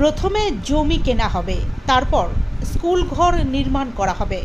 প্রথমে জমি কেনা হবে, তারপর স্কুল ঘর নির্মাণ করা হবে।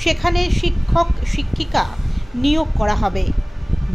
সেখানে শিক্ষক, শিক্ষিকা নিয়োগ করা হবে।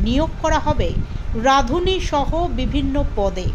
নিয়োগ করা হবে রাঁধুনি সহ বিভিন্ন পদে।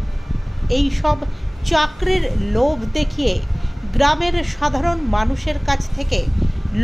এই সব চাকরির লোভ দেখিয়ে গ্রামের সাধারণ মানুষের কাছ থেকে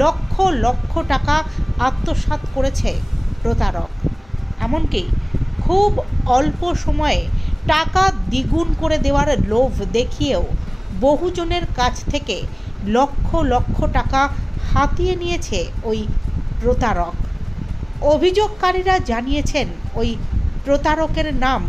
লক্ষ লক্ষ টাকা আত্মসাৎ করেছে প্রতারক। এমনকি খুব অল্প সময়ে টাকা দ্বিগুণ করে দেওয়ার লোভ দেখিয়েও বহুজনের কাছ থেকে লক্ষ লক্ষ টাকা হাতিয়ে নিয়েছে ওই প্রতারক। অভিযোগকারীরা জানিয়েছেন ওই প্রতারকের নাম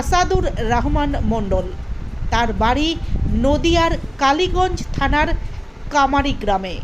আসাদুর রহমান মণ্ডল। তার বাড়ি নদিয়ার কালীগঞ্জ থানার কামারি গ্রামে।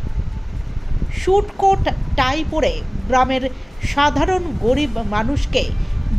শুটকোট টাই পরে গ্রামের সাধারণ গরিব মানুষকে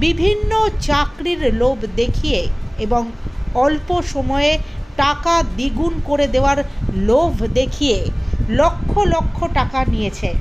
বিভিন্ন চাকরির লোভ দেখিয়ে এবং অল্প সময়ে টাকা দ্বিগুণ করে দেওয়ার লোভ দেখিয়ে লক্ষ লক্ষ টাকা নিয়েছে।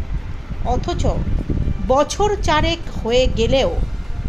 অথচ বছর চারেক হয়ে গেলেও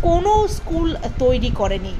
কোনো স্কুল তৈরি করেনি,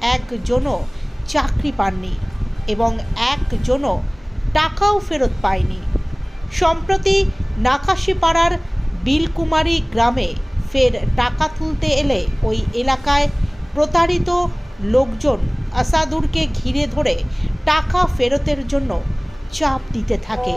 একজনও চাকরি পাননি এবং একজনও টাকাও ফেরত পায়নি। সম্প্রতি নাকাশিপাড়ার বিলকুমারী গ্রামে ফের টাকা তুলতে এলে ওই এলাকায় প্রতারিত লোকজন আসাদুরকে ঘিরে ধরে টাকা ফেরতের জন্য চাপ দিতে থাকে।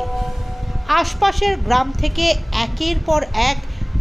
আশপাশের গ্রাম থেকে একের পর এক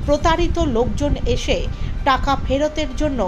প্রতারিত লোকজন এসে টাকা ফেরতের জন্য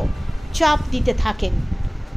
চাপ দিতে থাকেন।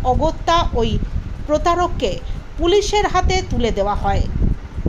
অগত্যা ওই প্রতারককে পুলিশের হাতে তুলে দেওয়া হয়।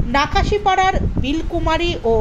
নাকাশিপাড়ার বিলকুমারী ও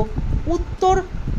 উত্তর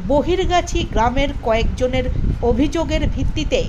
বহিরগাছি গ্রামের কয়েকজনের অভিযোগের ভিত্তিতে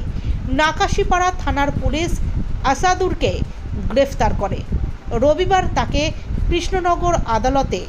নাকাশিপাড়া থানার পুলিশ আসাদুরকে গ্রেফতার করে। রবিবার তাকে কৃষ্ণনগর আদালতে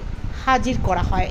হাজির করা হয়।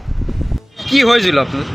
কি হয়েছিল আপনার?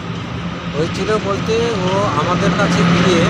হয়েছিল বলতে ও আমাদের কাছে গিয়ে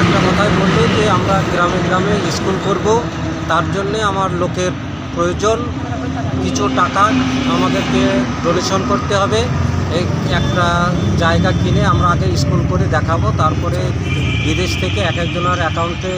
একটা কথাই বলল যে আমরা গ্রামে গ্রামে স্কুল করব তার জন্যে আমার লোকের প্রয়োজন কিছু টাকা আমাদেরকে ডোনেশন করতে হবে। একটা জায়গা কিনে আমরা আগে স্কুল করে দেখাবো, তারপরে বিদেশ থেকে এক একজনের অ্যাকাউন্টে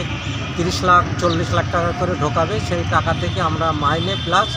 তিরিশ লাখ, চল্লিশ লাখ টাকা করে ঢোকাবে, সেই টাকা থেকে আমরা মাইনে প্লাস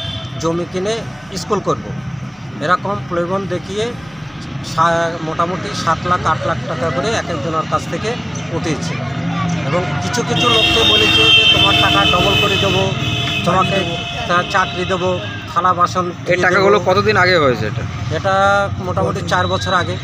জমি কিনে স্কুল করব। এরকম প্রলোভন দেখিয়ে মোটামুটি সাত লাখ, আট লাখ টাকা করে এক একজনের কাছ থেকে উঠেছে এবং কিছু কিছু লোককে বলেছে যে তোমার টাকা ডবল করে দেবো, তোমাকে চাকরি দেবো থালা বাসন এই টাকাগুলো। কতদিন আগে হয়েছে এটা? এটা মোটামুটি চার বছর আগে।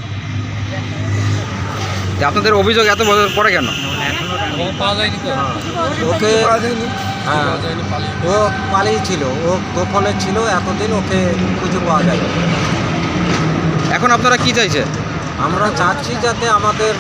আপনাদের অভিযোগ এত বছর পরে কেন? ওকে হ্যাঁ ও পালিয়ে ছিল ও গোপনে ছিল এতদিন ওকে খুঁজে পাওয়া যায় এখন আপনারা কি চাইছে আমরা চাচ্ছি যাতে আমাদের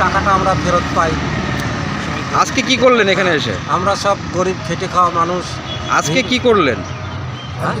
টাকাটা আমরা ফেরত পাই। আজকে কি করলেন এখানে এসে? আমরা সব গরিব খেটে খাওয়া মানুষ। আজকে কি করলেন? হ্যাঁ?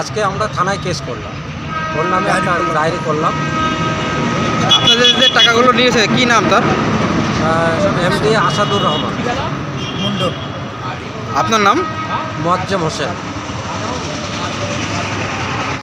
আজকে আমরা থানায় কেস করলাম। ওর নামে একটা ডায়েরি করলাম। আপনাদের যে টাকাগুলো নিয়েছে কি নাম তার? এমডি আসাদুর রহমান। আপনার নাম? মোয়াজ্জম হোসেন।